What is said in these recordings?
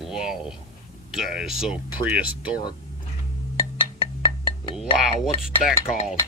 Whoa, that is so prehistoric. Wow, what's that called?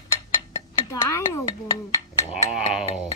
Dino bone. Wow.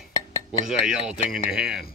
What's that yellow thing in your hand?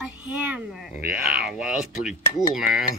A hammer. Yeah, well, that's pretty cool, man.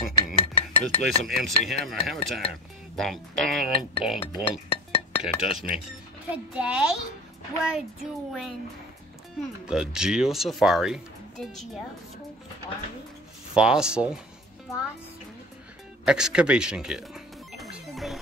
Let's play some MC Hammer, Hammer Time. Boom, boom, boom, boom. Can't touch me. Today we're doing hmm, The GeoSafari the Geo Safari Fossil Fossil Excavation Kit. Excavation.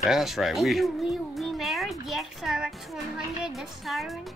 That's right. And We we, we married the XRX 100, the siren.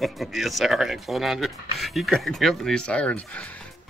yes, RX 100. You cracked me up in these sirens.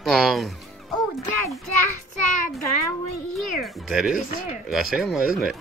Um, Oh, Dad, that's that dial right here. that is Right that's him, isn't it?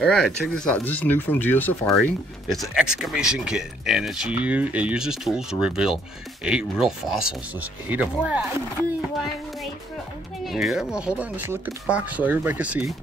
All right, check this out. This is new from GeoSafari. It's an excavation kit, and it's you. It uses tools to reveal eight real fossils. There's eight of them. Well, do you want to wait for opening? Yeah, well, hold on. Just look at the box so everybody can see.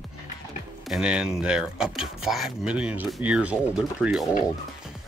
And then they're up to five million years old. They're pretty old.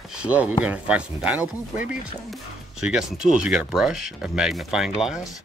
So we're gonna find some dino poop, maybe something. So you got some tools. You got a brush, a magnifying glass.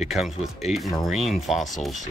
It comes with eight marine fossils.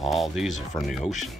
All these are from the ocean.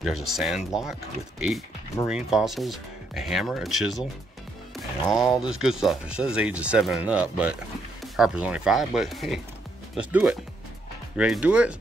There's a sand block with eight marine fossils, a hammer, a chisel, and all this good stuff. It says age of seven and up, but Harper's only five. But hey, let's do it. You ready to do it?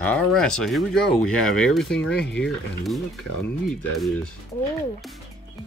All right, so here we go. We have everything right here, and look how neat that is. Oh,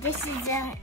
this is a.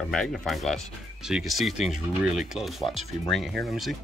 A magnifying glass, so you can see things really close. Watch, if you bring it here, let me see.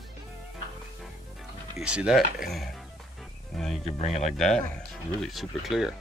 You see that? And you can bring it like that. It's really super clear.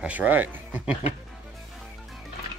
That's right.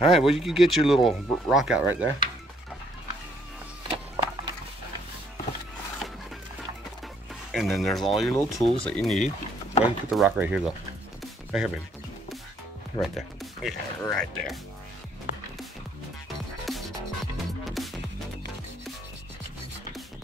All right, well, you can get your little rock out right there. And then there's all your little tools that you need. Go ahead and put the rock right here, though. Right here, baby. Right there. Yeah, right there.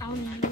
Um,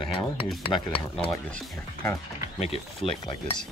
The hammer? Use the back of the hammer. No, like this. Here, kind of make it flick like this.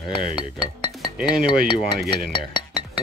There you go. Any way you want to get in there.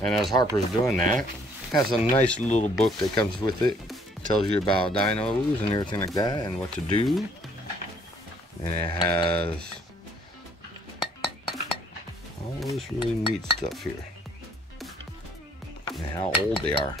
and as Harper's doing that, has a nice little book that comes with it. Tells you about dinos and everything like that and what to do. And it has all this really neat stuff here and how old they are.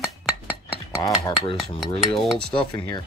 Wow, Harper, there's some really old stuff in here.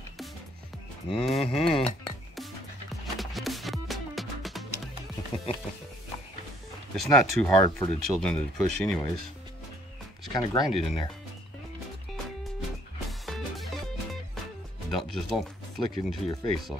Mm-hmm. it's not too hard for the children to push anyways. It's kind of grinded in there. Don't just don't flick it into your face though.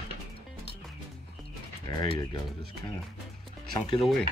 There you go. Just kind of chunk it away.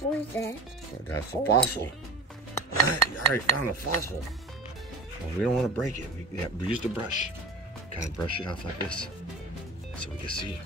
What is that? That's the fossil. What? You already found a fossil. Well, we don't want to break it. We, yeah, we a brush. Kind of brush it off like this so we can see.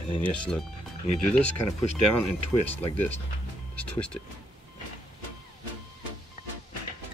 And then yes, look. When you do this, kind of push down and twist like this. Just twist it.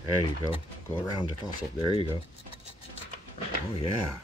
There you go. Go around the fossil. There you go. Oh yeah.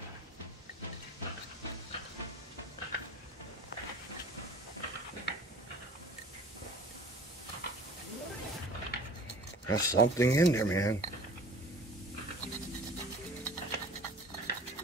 There's something in there, man.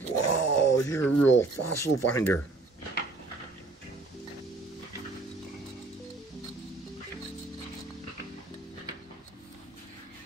Whoa, you're a real fossil finder.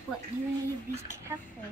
What you need to be careful.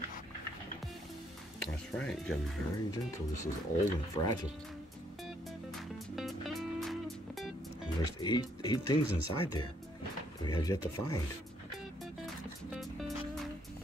That's right. You gotta be very gentle. This is old and fragile. And there's eight eight things inside there that we have yet to find.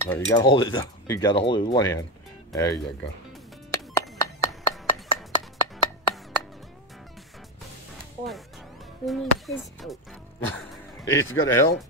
You gotta hold it though. You gotta hold it with one hand. There you go. One. We need his help. He's gonna help.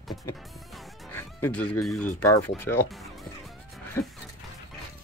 He's just gonna use his powerful tail.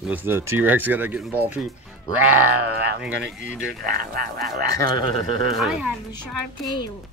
Does the T-Rex gotta get involved too? Rawr, I'm gonna eat it. Rawr, rawr. I have a sharp tail.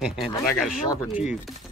but I got sharper teeth.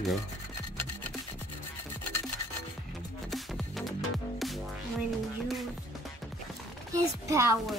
you go. When you use his power.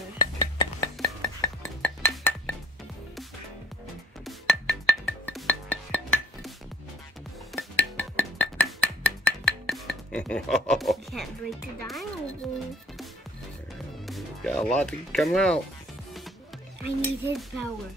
can't break the diamond. Got a lot to come out. I need his power.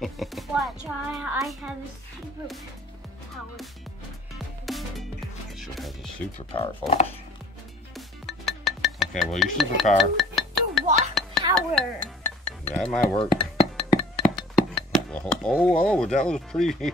Watch, I, I have a super power. She has a superpower, folks. Okay, well, your superpower, The rock power. that might work. Oh, oh, oh, that was pretty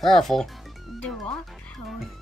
powerful. The rock power.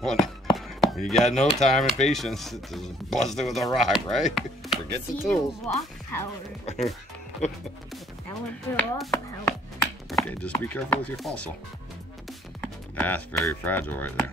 When you got no time and patience, just bust it with a rock, right? Forget the tools. rock power. That was the rock power. Okay, just be careful with your fossil. That's very fragile right there.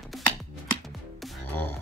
Oh,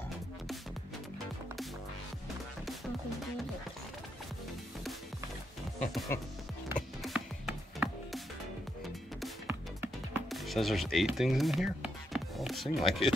I can do this. it says there's eight things in here. Don't seem like it.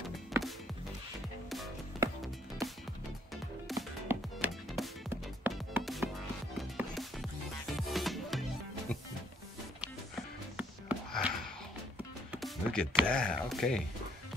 At that. Okay.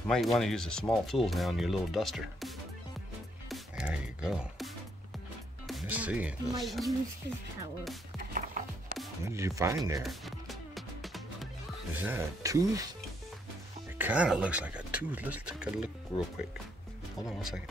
You might want to use the small tools now in your little duster. There you go. Let's see. I might use his power. What did you find there? Is that a tooth? It kind of looks like a tooth. Let's take a look real quick. Hold on one second.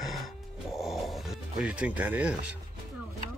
Whoa, what do you think that is? Oh no.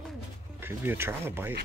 Could be a trilobite.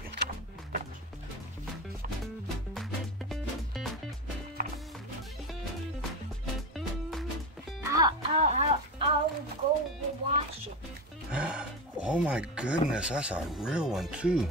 Oh my goodness, that's a real one too.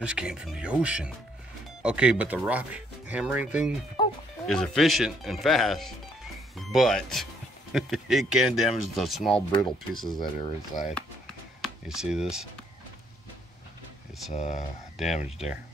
This came from the ocean. Okay, but the rock hammering thing Oh, is efficient and fast, but it can damage the small brittle pieces that are inside. You see this? It's uh, damaged there.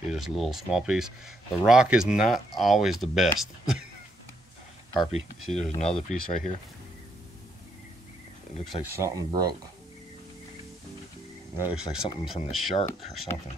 See a little small piece? The rock is not always the best. Harpy, see there's another piece right here? It looks like something broke. That looks like something from the shark or something.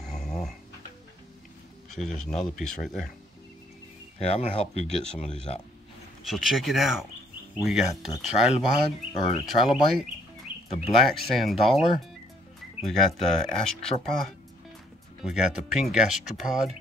Know. See, there's another piece right there. Hey, I'm gonna help you get some of these out. So check it out. We got the trilobite or trilobite, the black sand dollar. We got the astropod. We got the pink gastropod,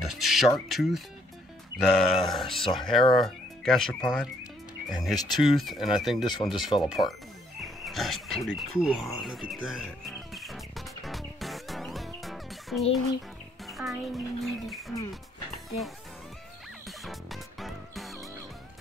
the shark tooth, the Sahara gastropod, and his tooth. And I think this one just fell apart. That's pretty cool, huh? Look at that. maybe I need some this.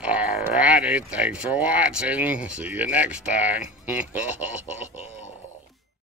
Alrighty, thanks for watching. See you next time.